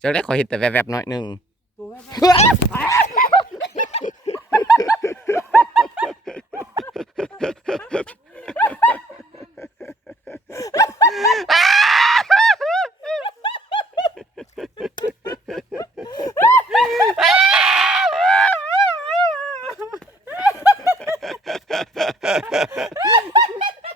เจ้าได้ขอเห็นแต่แวบๆหน้อยหนึ่งตัวแวบๆ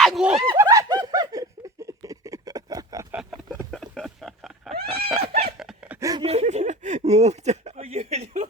างูงูจะ ก็ยืนอยู่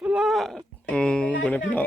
ปลาอืมบุญนะพี่น้อง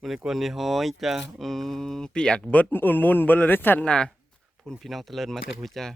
บุญในก วนนี่ห้อยจ้ะอืมเปียกเบิดอุ่นมุนเบิดเลยได้สั่นนะพุ่นพี่น้องเตลินมาแต่พูจ้า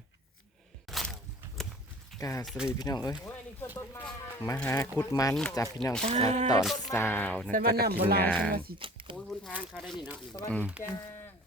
กาสวัสดีพี่น้องเอ้ยโอ้ยอันนี้คือต้นไม้มาหาคุดมันจับพี่น้องสาวตอนสาวนะแต่จ๊ะมันกับน้ำโบทีมราณงาใช่ไหมนสิโอ้ยคนทางเขาได้นี่เนาะสวัสดีจ้า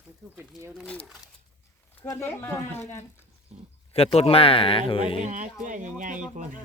มันคือเป็นเที่ยวนะนี่เคลื่อนต้นไม้กันเกลือต้นมาเฮ้ยหาเครือใหญ่ๆพวกนี้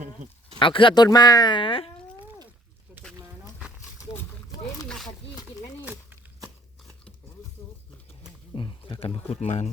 เอาเครือต้นมาคือเป็นมาเนาะเอ๊ะนี่มาขยี้กินไหมนี่อืมแล้ว กันมาขุดมัน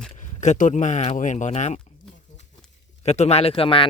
เครือต้นมาบ่เป็นบ่อน้ำเครือต้นมาหรือเครือมัน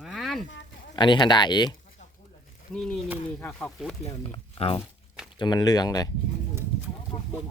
มันอันนี้หันไดนี่นี่นี่นี่ค่ะเขาคูดแล้วนี่เอาจนมันเหลืองเลยเบิ่ง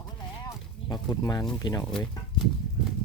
มาขุดมันพี่น้องเอ้ย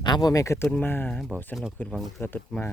อ้าวบ่แม่นเครือต้นมาบอกฉันเราขึ้นวังเครือต้นมา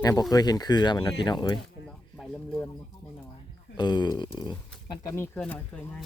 แม่บ่เคยเห็นเครือมันเนาะพี่น้องเอ้ยเห็นบ่ใบเลื่อมๆนี่น้อยเออๆมันก็มีเครือน้อยเครือใหญ่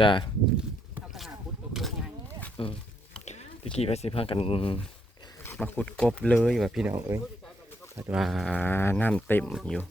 จ้าเขาก็หาคูดตัวเครือใหญ่ ตะกี้ว่าสิพากันมาขุดกบเลยว่าพี่น้องเอ้ยแต่ว่าน้ำเต็มอยู่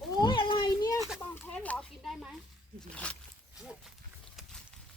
โอ้ยอะไรเนี่ยกระบองเพชรเหรอกินได้ไหม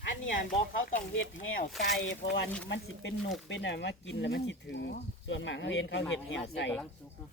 อันเนี้ยบอกเขาต้องเฮ็ดแห้วใส่เพราะว่ามันสิเป็นนกเป็นอะไรมากินแล้วมันสิถือ ส่วนมากเขาเห็นเขาเฮ็ดแห้วใส่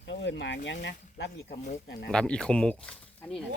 เขาเอิ้นหมากหยังนะรับอีกขมุกน่ะนะดำอีกขมุกอันนี้นะ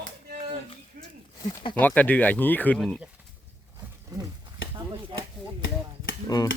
งอกกระเดือหีขึ้นเขาก็จะคูดเลยอืม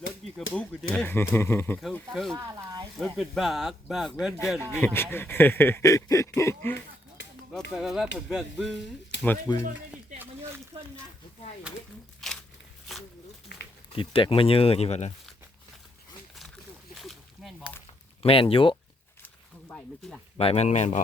แล้วมีกระบุกอยู่เด้เขาเขามันเป็นบากบากแว่นแว่นนี่ว่าไปว่าเป็นแว่นบื้อมักบือติดแตกมาเยอะอีกว่าละแม่นบอกแม่นอยุใบมันที่ล่ะใบแม่นแม่นบ่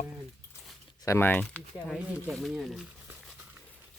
ใส่ไหมใช้ดินแจกมันเนี่ยนะ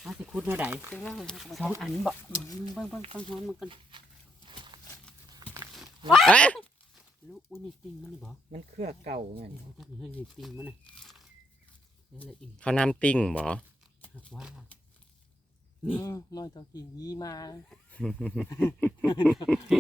มาสิคุดเท่าไหร่สองอันบ่เบิ่งเบิ่งฟังฮ้อนมันกันเอ๊ะลูกอุ้ยนี่ติงมันนี่บ่มันเครือเก่าแม่นเดี๋ยวถ้าเห็นนี่ติงมันน่ะเดี๋ยวอะไรอีกเขาน้ำติ้งบ่ว่านี่น้อยตัวกี่ยีมา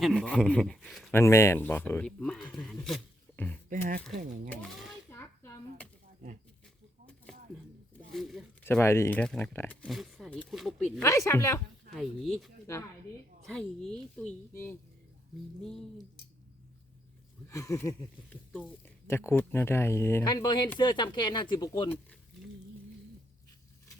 เห็นบ่มันแม่นบ่เฮ้ยรีบมาไปหาเครือใหญ่ สบายดีอีกแล้วท่านก็ได้ใส่คุดบ่ปิ่นไอ้ชับแล้วใส่ใช่ตุยนี่นี่นี่ตู้จะขุดเนาะได้เด้อัเนาะนบ่เห็นเสื้อจำแค่ห้าสิบกคน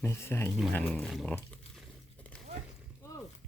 ไม่ใส่มันบ่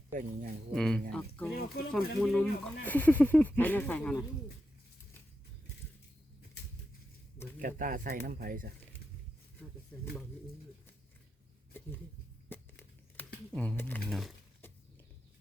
เครือใหญ่ๆหัวอืมใหญ่อ๋อก็ทำหัวนมใส่เนี่ยใส่เขาน่ะกระตาใส่น้ำไผ่ซะ เอาไปใส่บ่นี่อืมเนาะ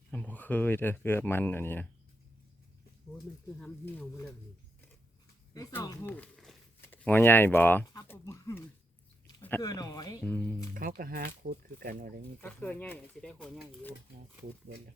มันบ่เคยแต่เกลือมันอันนี้นะโอ้ยมันคือห้ำเหี่ยวมาเลยนี่ได้สองหูหัวใหญ่บ่ครับผมเครือน้อยอืมเขาก็หาคุดคือกันว่าได้มีถ้าเครือใหญ่สิได้หัวใหญ่อยู่หาคุดเบิดแล้ว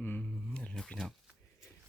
อืมนั่นแหละพี่น้อง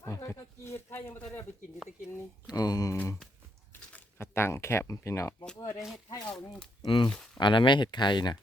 อ๋อเคยตะกี้ใครยังไม่ทันได้เอาไปกินอยู่ตะกินนี่อืม เขาตั้งแคบพี่น้องบอกว่าได้เฮ็ดไข่เอานี่อืมเอาแล้วแม่เห็ดไข่น่ะ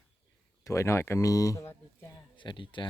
ถ้วยหน่อยก็มี สวัสดีจ้าสวัสดีจ้า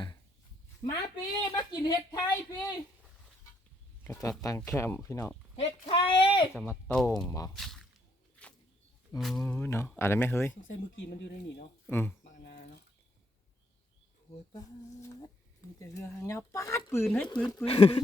มาพี่มากินเห็ดไข่พี่ก็จะตั้งแคบพี่น้องเห็ดไข่จะมาโต้งบ่เออเนาะเอะไรไม่เฮ้ยสงสัยเมื่อกี้มันอยู่ในนี่เนาะอืมมานาเนาะโวยป้าดมีแต่เรือหางยาวป้าดปืนให้ปืนปืนปืน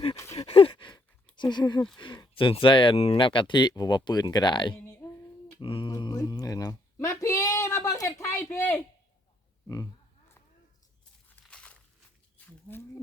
สนใส่อันน้ำกะทิผมว่าปืนก็ได้นี่นี่เอ้ยอืมเออเนาะมาพี่มาเบิ่งเห็ดไข่พี่อืม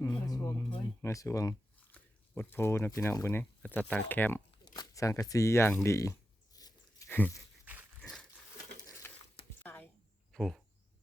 อืมมาสวมเฮ้ยมาสวงบดโพนะพี่น้องบนนี้ก็จะตั้งแคมป์สังกะสีอย่างดีตายโอ้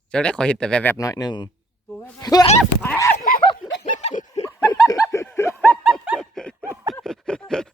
เจ้าได้ขอเห็นแต่แวบๆหน้อยหนึง ตัว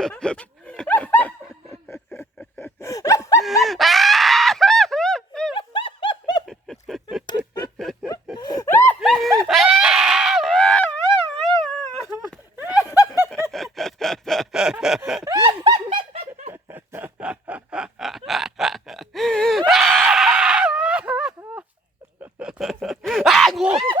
แ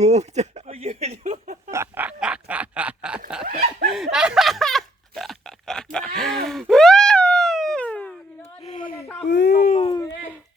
งูจ้ะก็ยืนอยู่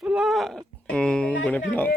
ปลาอืมบุญนะพี่น้อง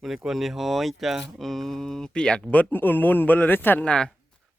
บุญในกวนนี่ห้อยจ้ะอืมเปียกเบิดอุ่นมุนเบิดเลยได้สั่นนะ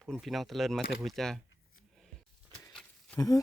พุ่นพี่น้องตะเลินมาแต่พูจ้า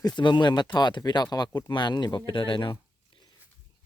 คือสมาเมื่อยมาทอดแต่พี่น้องคำว่ากุดมันนี่บอกเป็นอะไรเนาะ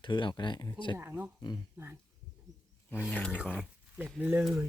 ถือเอาก็ได้เออทุกเสร็จอย่างเนาะมงานมันใหญ่ก่อนเด็ดเลย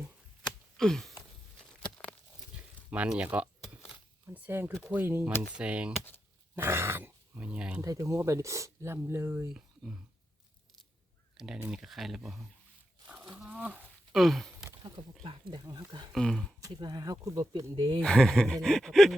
มันอย่างก็ มันแซงคือคุยนี่มันแซงนานมันใหญ่มันไทยแต่หัวไปเลยลำเลยอืมกันได้ในนี่ก็ใครแล้วบ่อ๋ออืมเขาก็บอกปากดังเขาก็อืมคิดว่าเขาคุดบ่เปลี่ยนเด้ได้แล้วกับเพิ่น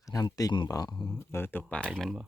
เขาทำติ่งบ่เออตัวปลายมันบ่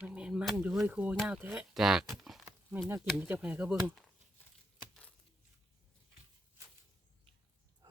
มันแม่นมันอยู่เฮ้ยโคยาวแท้จากแม่นน่ากินที่จะแพ้ก็เบิ่ง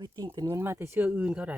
ฮ้ยติ่งกันมันมาแต่เชื่ออื่นเขาไหน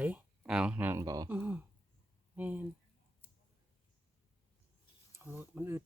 เอานั่นบ่อืมแม่นเอารถมันอึด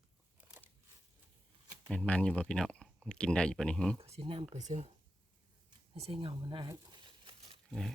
แม่นมันอยู่บ่พี่น้องมันกินได้อยู่บ่นี่หึก็สิน้ำไปซื้อไม่ใช่เงามันนะอันเอ้ย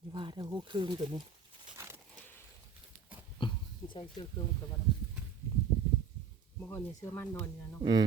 นี่ว่าได้หูเครื่องตัวนี้ไม่ใช่เชื่อเครื่องกับว่าเมื่อก่อนเนี่ยเชื่อมั่นนอนอยู่นะเนาะอืม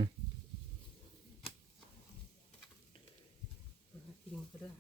เปิดมากินก็ได้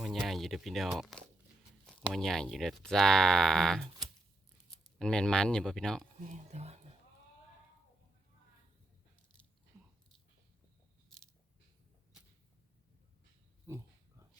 หัวใหญ่ อยู่เด้อพี่น้องหัวใหญ่อยู่เด้อจ้า มันแม่นมันอยู่บ่พี่น้องแม่นแต่ว่านะ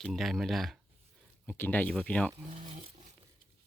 กินได้ไหมล่ะ มันกินได้อยู่บ่พี่น้องไม่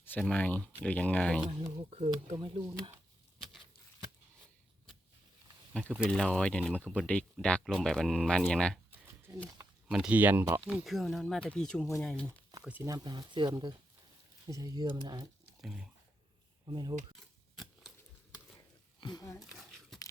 ใช่ไหมหรือยังไงมันรู้คือก็ไม่รู้นะ มันคือเป็นรอยเดี๋ยวนี้มันคือบนได้ดักลงแบบมันมันอหย่างนะ มันเทียนบ่นี่เครื่องนั้นมาแต่พี่ชุมหัวใหญ่นี่ก็สิน้ำปลาเสื่อมเด้อไม่ใช่เยื่อมันนะอันก็ไม่รู้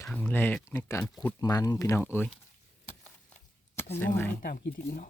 ครั้งแรกในการขุดมันพี่น้องเอ้ยเป็นใช่น้องไหมตามกิดินเนาะ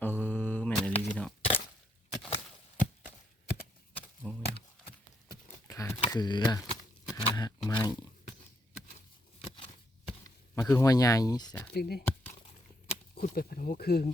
เออแม่นอะไรพี่น้องโอ้ยขาคือขาหักไม้มันคือหัวใหญ่สะจริงดิ ขุดไปพันหัวคืน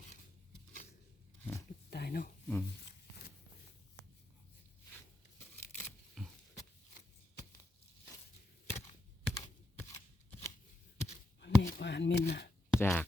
ตายเนาะอืมมันไม่หวานเม็นนะจาก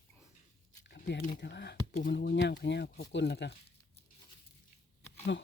กับเบียดนี่แต่ว่า ปูมันหัวเงาขยาวเขาก้นแล้วก็เนาะ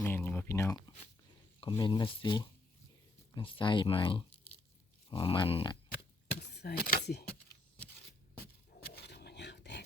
แม่นอยู่บ่พี่น้องคอมเมนต์มาสิมันใส่ไหมหัวมันน่ะใส่สิทำมันยาวแท้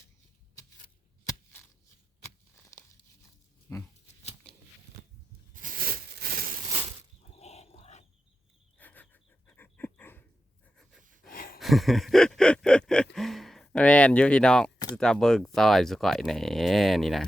แม่นอยู่พี่น้องจะเบิกซอยสุก่อยแหนนี่นะ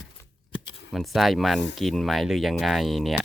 มันไส้มันกินไหมหรือยังไงเนี่ย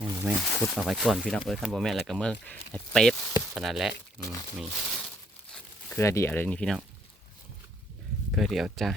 อืมแม่ นบ่แม่นพุดเอาไว้ก่อนพี่น้องเอ้ยท่านบ่แม่นแล้วก็เมื่อไอ้เป็ดขนาดแหละมนี่เครือเดียวเลยนี่พี่น้องเครือเดียวจ้า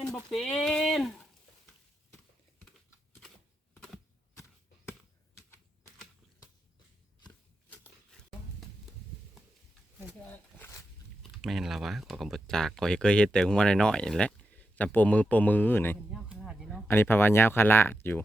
เนบ่เป็นแม่นละวะก็กำบดจากก็เคยเห็นแต่หัวน้อยแหละจำโปมือโปมือนี่อันนี้ภาวะยาวคาราอยู่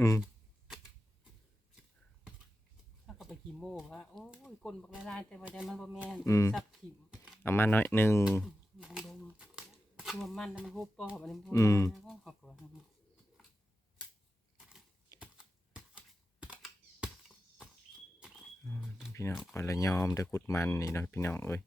อืม กลนบักลายๆแต่ว่าใจมันบ่แม่นซับถิ่มเอามาน้อยหนึ่ง มันดงรวมมันแล้วมันรูปปอบอันนี้มันอืมขอบคุณพี่น้องก่อนละยอมเด้อขุดมันนี่เนาะพี่น้องเอ้ย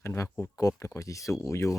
คันว่าขุดกบแล้วก็สิสูอยู่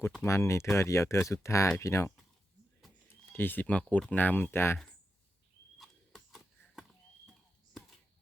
ขุดมันนี่เทื่อเดียวเทื่อสุดท้ายพี่น้องที่สิมาขุดนำจ้ะ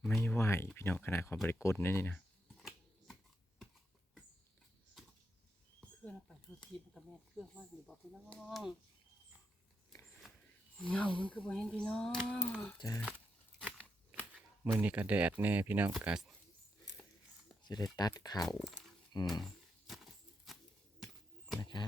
ไม่ไหว พี่น้องขนาดความบริกรนั่นนี่นะเครื่องไปทุกทีมันก็แม่นเครื่องมากอยู่บอกพี่น้องเงามันคือบ่เห็นพี่น้องจ้ามื่อนี้ก็แดดแน่พี่น้องกัสจะได้ตัดเข่าอืมนะคะ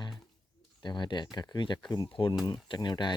แต่ว่าแดดก็คือจะคืมพลจากแนวใด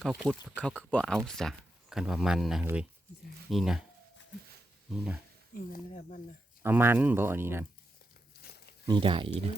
เขาคุดเขาคือบ่เอาสะกันว่ามันนะเฮ้ยนี่นะนี่นะอีนั่นแหละมันนะเอามันบ่อันนี้นั่นนี่ได้นะ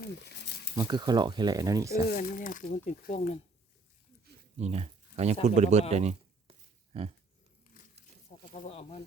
มันคือเขาเลาะแค่แหละแล้วนี่เอสะออันนี้แหละคือมันเป็นพวงนั่นนี่นะเขายังคุดเบิดเบิดๆเลยนี่สักเขาบอกเอามัน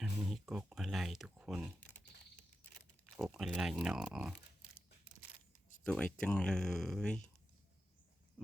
อันนี้กกอะไรทุกคนกกอะไรหนอสวยจังเลย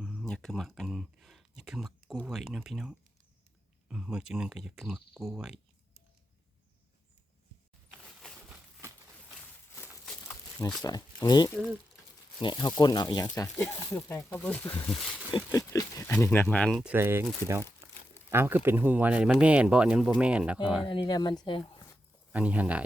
อืมอยากคือหมักอันอยากคือหมักกล้วยเนาะพี่น้องอืมมือจังหนึ่งก็อยากคือหมักกล้วยนี่ใส่อันนี้เออเนี่ยเขาก้นเอาอหย่างซะคือไปเขาเบิ่งอันนี้นะมันแสงพี่น้องอ้าวคือเป็นหัวอะไรมันแม่นบ่อันนี้มันบ่แม่นนะเอคะออันนี้แหละมันแซงอันนี้หันไหน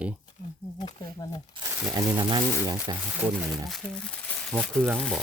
นี่เกิดมันเลยเนี่ยอันนี้น้ำมันอหย่างซะเขาก้นนี่นะหัวเครื่องบ่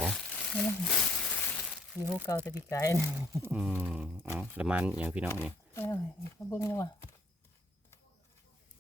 มีหูเก่าแต่ปีกายนะอืมเอาแล้วมันอหย่างพี่น้องนี่เออเขาเบิ่งเลยว่ะ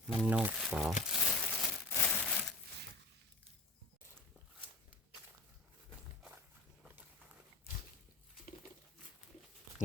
มันนกบ่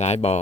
หลายบ่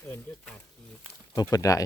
เอินด้วยปากทีบ่เปิดได้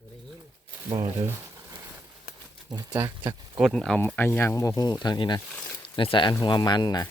บ่ได้ยินบ่เด้อบ่จักจักก้นเอาอันยังบ่ฮู้ทางนี้นะในสายอันหัวมันนะ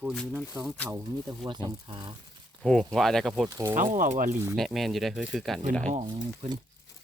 คุณอยู่น้ำสองเถามีแต่หัวสำขาโอ้ว่าอะไรกระโพดโพเขาว่าว่าหลีแน่แม่นอยู่ได้เฮ้ยคือกันอเพิ่ยู่นได้ห้องเพิ่น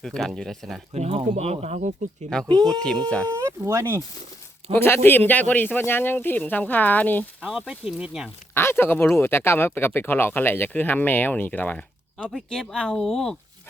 คือกันอยู่ได้สนะเพิ่นห้องเขาบอกเอาเขาก็คุดถิ่มเอาคือพูดถิ่มจ้ะหัวนี่พวกฉันถิ่มใจกว่าดีสัญญาณยังถิ่มสำคานี่เอาเอาไปถิ่มเฮ็ดหยังอ้าวเจ้าก็บ่รู้แต่ก้ามันก็เป็นเขาหลอกเขาแหละอย่าคือห้ามแมวนี่ก็ตาว่าเอาไปเก็บเอา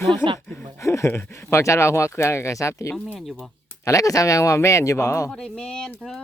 โนสักถิ่มมาพวกฉันว่าหัวเครื่องก็ซับถิ่มเอาแม่นอยู่บ่ อะไรก็ซับยังว่าแม่นอยู่บ่เอามันบ่ได้แม่นเธอ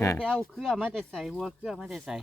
ฮะ ไปเอาเครื่องมาแต่ใส่หัวเครื่องมาแต่ใส่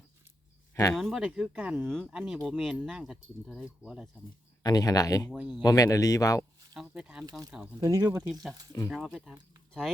ฮะมันบ่ได้คือกัน อันนี้บ่แม่นนั่งกับถิ่มเท่าไรหัวละซ้ำอันนี้หันไหนหัวใหญ่ๆบ่แม่นอลีเว้าเอาไปถามสองเถาเพิ่นตัวนี้คือปทิมจ้ะเอาไปถามใช่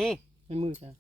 เป็นมือจ้ะ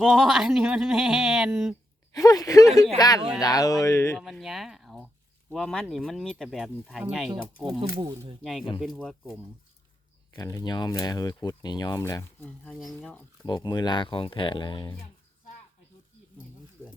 บ่อันนี้มันแม่นคือกันจ้ะเอ้ยหัวมันยะเอาหัวมันนี่มันมีแต่แบบถ่ายใหญ่กับกลมสมบูรณ์เลยใหญ่กับเป็นหัวกลม กันเลยยอมแล้วเฮ้ยขุดนี่ยอมแล้วอืมเฮายังเนาะโบกมือลาของแท้เลยอืมเปื่อน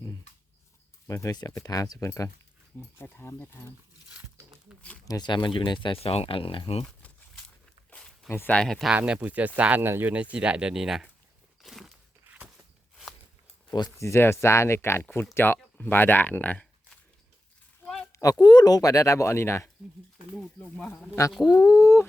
เบิ่งเฮ้ยสิเอาไปถามสิเพิ่นก่อนอืมไปถามไปถามในสายมันอยู่ในสายสองอันนะหึในสายให้ถามเนี่ยผู้เชี่ยวชาญน่ะอยู่ในสีได้เดี๋ยวนี้นะผู้เชี่ยวชาญในการขุดเจาะบาดาลนะเอากูลงไปได้ได้บ่อันนี้นะลูดลงมาอะกู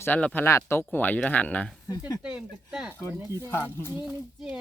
สันละพละตกหัวอยู่นะหันนะจะเต็มกันจ้ะคนขี้ถังนี่นี่เจ๊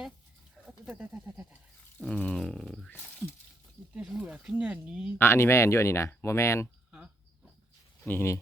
อืมแต่หัวขึ้นอย่างนี้อะอันนี้แม่นอยู่อันนี้นะบ่แม่นฮะนี่นี่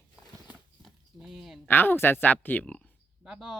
แม่นเอ้าสันซับถิ่มบ้าบอ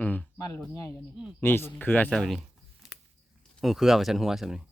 อืมมันหลุนใหญ่แล้วนี่นี่เครือซะนี่อือเครือว่าฉันหัวซะนี่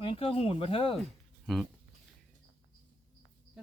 มันเครื่องหุ่นบ่เธอหืม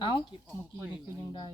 เอ้าเมื่อกี้นี่คือยังได้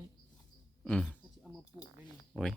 อืมเอามาปลูกได้นี่โอ้ย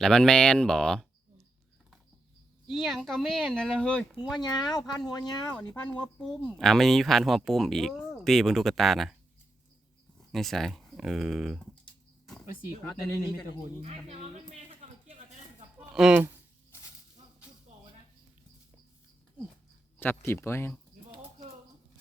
แล้วมันแมนบ่ อีหยังก็แม่นนั่นแหละเฮ้ยหัวยาวพันหัวยาวอันนี้พันหัวปุ้มอะไม่มีพานหัวปุ่มอีก เออตีเบิ่งดูกระตานะนี่ใส่เออ ไปไปสี่คุดในนี้มีแต่หุ่นอืมจับถีบบ่ยัง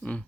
อืม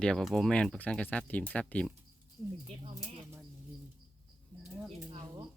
เดี๋ยวว่าโบแมนปักสังกะซับทีมซับทีม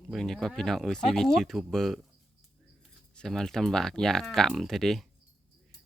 เบิ่งนี่ก็พี่น้องเออชีวิตยูทูบเบอร์สมาลำบากยากกรรมเถอะเดิ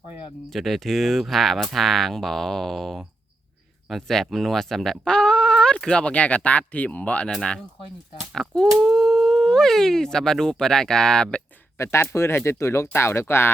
คอยอันจะได้ถือผ้ามาทางบ่มันแสบมันนัวสำได้ป๊าดเครือบักแง่กะตัดทิ่มบ่นั่นนะเออค่อยนี่ตาอากูยสบาดูไปได้กะไปไปตัดพืชให้เจะตุยลกเต่าดีกว่า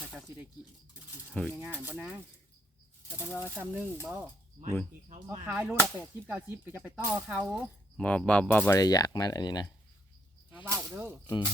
ก็จะสิได้กิน เฮ้ย ง่ายๆบ่นางจะเป็นว่าซ้ำหนึ่งบ่มึงที่เขาเขามาขายโลละแปดชิปเก้าชิปก็จะไปต่อเขาบ่บ่บ่บ่ได้อยากมันอันนี้นะมาเบ้าเด้ออืม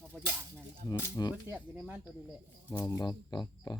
บ่บ่อยากนั่นอืมอืมบ่เสียบอยู่ในมันตัวนี้แหละบ่บ่บ่บ่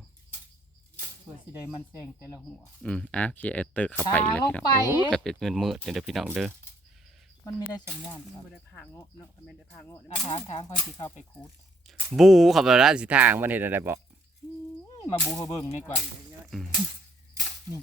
เพื่อสิได้มันแซงแต่ละหัว อืมอะเคลียร์เอเตอร์เข้าไปเลยพี่น้องลงไปโอ้กระเป็ดเงินมืดเด้อพี่น้องเด้อมันไม่ได้สัญญาณครับไม่ได้พาเงาะเนาะมันไม่ได้พาเงาะอาถามถามคนสิเข้าไปคูดบูเขับรถสิทางมันเห็นอะไรบอก มาบูเขาเบิ่งนี่กว่าอืม นี่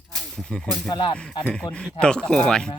คนพลาดอันคนที่ทางตกหวยนะ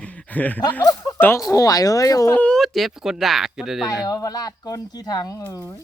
ตกหวยเฮ้ยโอ้เจ็บคนดากอยู่คนเด้อไปนะว่าพลาดก้นขี้ถังเอ้ย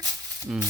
อืม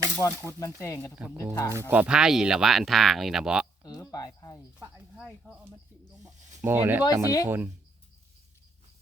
บนบอลขุดมันแซงกันทุกคนด้วยทางก่อผ้าอีแหละวะอันทางนี่นะบ่เออปลายไพ่ปลายไพ่เขาเอามาทิ้งลงบ่บ่แล้วเห็นด้วยแต่มันสิคน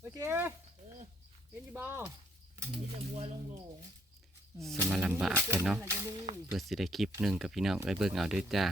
โอเคเห็นจีบอที่จะบัวลงโลง สมาลำบากกันเนาะเพื่อสิได้คลิปหนึ่งกับพี่น้องไอ้เบิ่งเอาเด้วยจ้า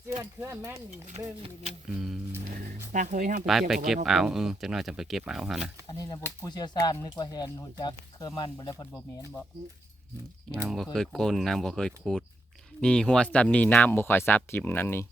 เชื่อนเคลื่อนแม่นนี่เบิ่งนี่นี่อืมตาเคยห้ามไปไปเก็บเอาอืมจังหน่อยจะไปเก็บเอาฮะนะอันนี้ระบบผู้เชี่ยวชาญนึกว่าเห็นหูจักเคอมันบ่ได้เพิ่นบ่แม่นบ่นางบ่เคยก้นนางบ่เคยคูด นี่หัวซับนี่น้ำบ่ค่อยซับทิ่มนั่นนี่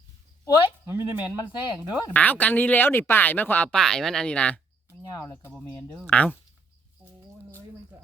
โอ้ยมันมีแต่แม่นมันแซงเด้อเอากันนี้แล้วนี่ป้ายมันขอเอาป้ายมันอันนี้นะมันยาวเลยก็บ่แม่นเด้อเอาโอ้ย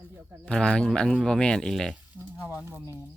เฮ้ยมันก็อันเดียวกันเพราะว่ามันบ่แม่นอีกเลยเฮาว่ามันบ่แม่น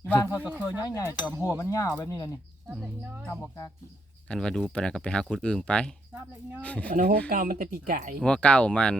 ที่บ้านเขาก็เคยใหญ่ๆจอมหัวมันยาวแบบนี้แหละนี่อืมทำบ่กล้ากินกันว่าดูไปแล้วก็ไปหาคูดอื่นไปทราบเลยน้อยอันนั้นโฮเก่ามันแต่ปีกายหัวเก้ามัน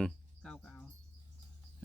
เก่า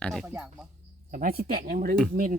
อันๆนี้ก็อยากบ่แต่ว่าสิแตกยังบ่ได้อึดเม่น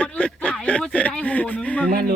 บ่อึดตายบ่สิได้โหนึงเบิ่งมาโล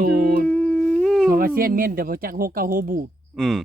เพราะว่าเสี้ยนเม่นแต่บ่จักโฮเก่าโฮบูดอืม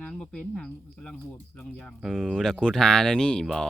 งานบ่เป็นหยังกำลังหัวกำลังยังเออแต่คูดหาแล้วนี่บ่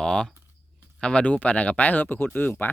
คำว่าดูไปแล้วก็ไปเฮ้ยไปคูดอื่นปะ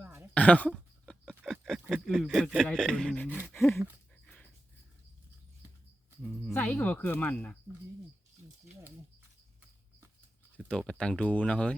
ว่าเด้เอ้าคนอื่นเพื่อจะได้ตัวหนึงใส่ก็บ่คือมันน่ะสุโตะก็ตังดูเนาะเฮ้ย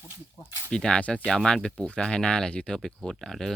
ขุดดีกว่าปีหน้าฉันสิเอามันไปปลูกซะให้หน้าแหละสิเธอไปขุดเอาเด้อ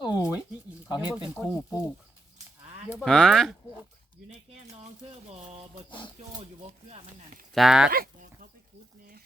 โอ้ยเขาเฮ็ดเป็นคู่ปลูกฮะ อยู่ในแก้มน้องเครือบ่บ่จิ้งโจ้อยู่บ่เครือมันน่ะจักบ่เขาไปคุดเนี่ย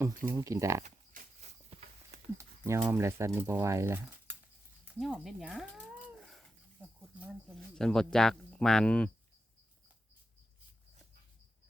อื้อนิ้วกินดากยอมแล้วสันนี่บ่ไหวแล้วย่อมเฮ็ดหยังขุดมันตัวนี้ฉันบ่จักมัน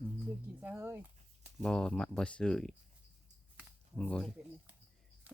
อืมซื้อกินซะเฮ้ยบ่มาบ่ซื้ออีกบ่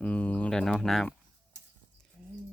อืมเดี๋ยวเนาะน้ำ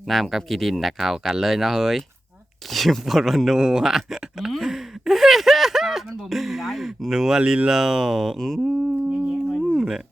น้ำกับขี้ดินนะเข้ากันเลยเนาะเฮ้ยกินปวดว่านัวอืมกะมันบ่มีไรนัวลิโลอืแย่ๆหน่อยหนึ่มงเนี่ย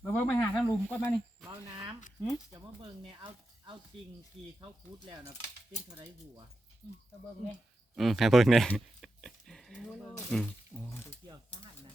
เบิ่งๆไปหาทางลุมก่อนมานี่ เบาน้หืมำจะมาเบิ่งเนี่ยเอาเอาจริงที่เขาคุดแล้วนะเป็นเท่าไรหัวตะเบิ่งนี่อืมให้เพิ่งเนี่ยอืมผู้เกี่ยวซ่านนะ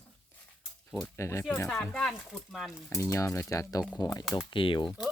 พูดได้ได้เชี่พี่ยวน้องชาญด้านขุดมัน อันนี้ยอมแล้วจ้ะตกหวยตกเกลียวเออ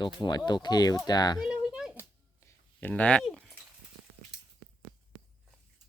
ตกหวยตกเกลียวจ้าเห็นแล้ว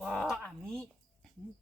บ่อันนี้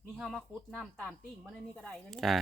นี่เฮามาขุดน้ำตามติ่งมาในนี้ก็ได้แล้วนี่จ้า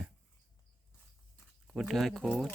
คูดเลยคูด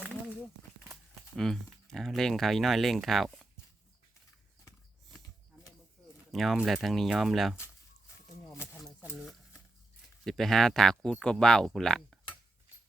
อืมเอาเร่งเขาอีกหน้อยเร่งเขายอมแล้วทางนี้ยอมแล้วต้องยอมมาทำมันซ้ำนี้สิไปหาถาคูดก็เบ้าพุ่นละ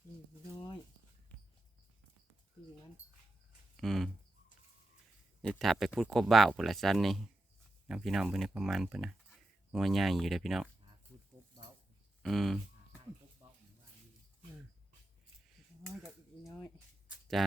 นี่น้อย คืออย่างนั้นอืมนี่ถ้าไปคูดก็เบ้าพุ่นละสั้นนี่น้องพี่น้องเพิ่นนี่ประมาณเพิ่นนะหัวใหญ่อยู่เด้อพี่น้องอืมน้อยจากอีกน้อยจ้า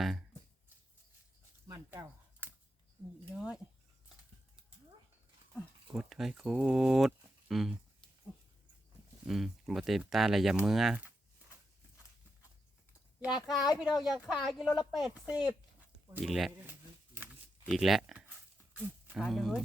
มันเก่าอีกน้อยคูดเฮ้ยคูดอืมอืมบ่เต็มตาละอย่าเมื่ออย่าขายพี่น้องอย่าขายกิโลละแปดสิบอีกแล้ว อีกแล้วตายเลย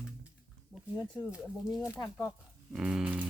บ่มีเงินซื้อบ่มีเงินทางกอกอืม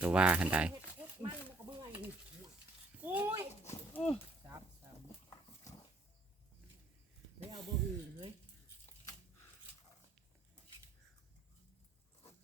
ตัวว่าหันใดอุ้ยอื้อจับจับ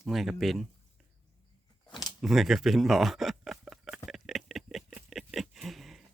เมื่อยก็เป็น เมื่อยก็เป็นบ่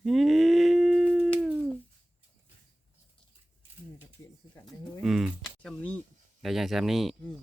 นี่จะเป ลี่ยนคือกันได้เฮ้ยอืมจำนี้ได้ยังแซมนี่อืม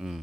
อืม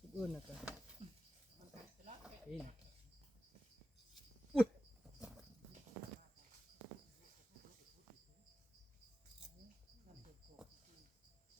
คิดอื่นนะกันนี่นะอุ้ย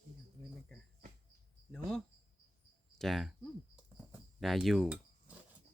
นี่นะเงินนะกันเนาะจ้าอืมได้อยู่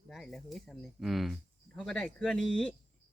ได้แล้วเฮ้ยทำนี่อืมเขาก็ได้เครือนี้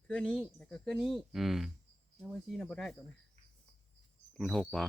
เครือนี้แล้วก็เครือนี้ อืม น้ำมันซีน่ะบ่ได้ตัวนะมันหกบ่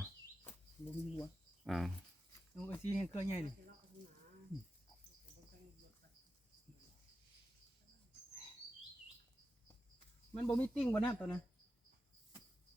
บ่มีหัวอ้าวน้ำมันซีแห่งเครือใหญ่นี่มันบ่มีติ้งบ่น้ำตัวนะ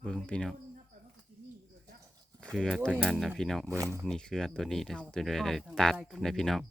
เบิ้งพี่น้องเครือตัวนั้นนะพี่น้องเบิ้งนี่เครือตัวนี้นะตัวใดได้ตัดนะพี่น้อง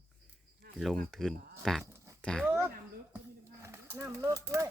ลงทุนตัดจ้าน้ำเลิกเลย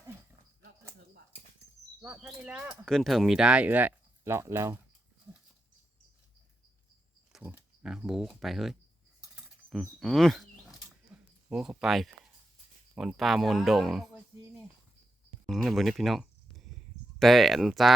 เลาะท่านี้แล้วขึ้นเถิงมีได้เอ้ยเลาะแล้วโถ่อะบูเข้าไปเฮ้ยอืมอืมบูเข้าไปมนป่ามนดงน้ำมันซีนี่อืมเบิ่งนี่พี่น้องแตนจ้า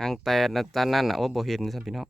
หางแตนนะจ้านั่นน่ะโอ้บ่เห็นซะพี่น้อง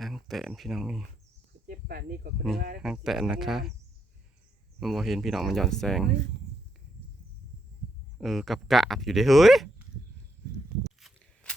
หางแตนพี่น้องนี่นี่หางแตนนะคะมันบ่เห็นพี่น้องมันหย่อนแสงเออกับกาบอยู่เด้เฮ้ย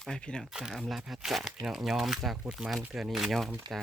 ไปพี่น้องจ้าอำลาพัดจ้าพี่น้องยอมจาขุดมันเทื่อนี้ยอมจา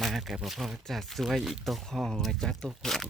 มาแก่บ่พอจะสวยอีกตัวห้องเลยจ้าตัวเพื่อน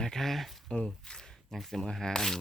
นะคะเออยังเสมอหาอัน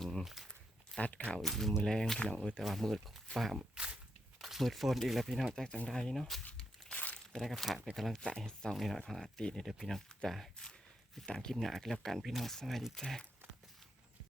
ตัดเข่าอีกมือแรงพี่น้องเออแต่ว่ามืดฟ้ามืดฝนอีกแล้วพี่น้องจาจังใดเนาะจะได้กระฝากเป็นกำลังใจให้สองนี่หน่อยของอาตีเนี่ยเด้อพี่น้องจ้าติดตามคลิปหน้ากันแล้วกันพี่น้องสวัสดีจ้า